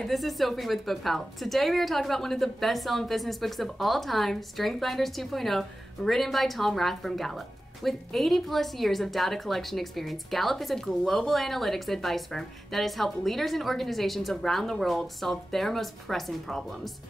Hi, this is Sophie with BookPal. Today we are talking about one of the best-selling business books of all time, StrengthsFinders 2.0, written by Tom Rath from Gallup. With 80 plus years of data collection experience, Gallup is a global analytics advice firm that has helped leaders and organizations around the world solve their most pressing problems.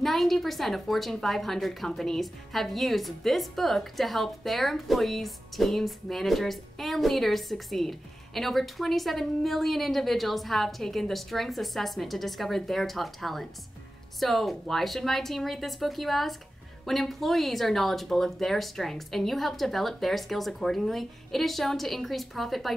90% of Fortune 500 companies have used this book to help their employees, teams, managers, and leaders succeed. And over 27 million individuals have taken the strengths assessment to discover their top talents. So, why should my team read this book, you ask? When employees are knowledgeable of their strengths and you help develop their skills accordingly, it is shown to increase profit by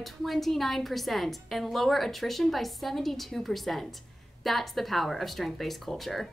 29% and lower attrition by 72%. That's the power of strength based culture.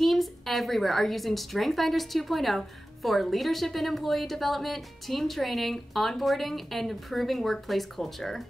Teams everywhere are using StrengthFinders 2.0 for leadership and employee development, team training, onboarding, and improving workplace culture.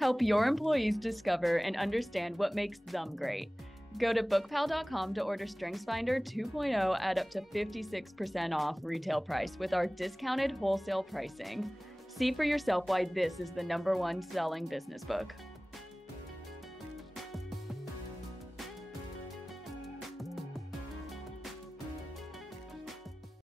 Help your employees discover and understand what makes them great. Go to bookpal.com to order StrengthsFinder 2.0 at up to 56% off retail price with our discounted wholesale pricing. See for yourself why this is the number one selling business book.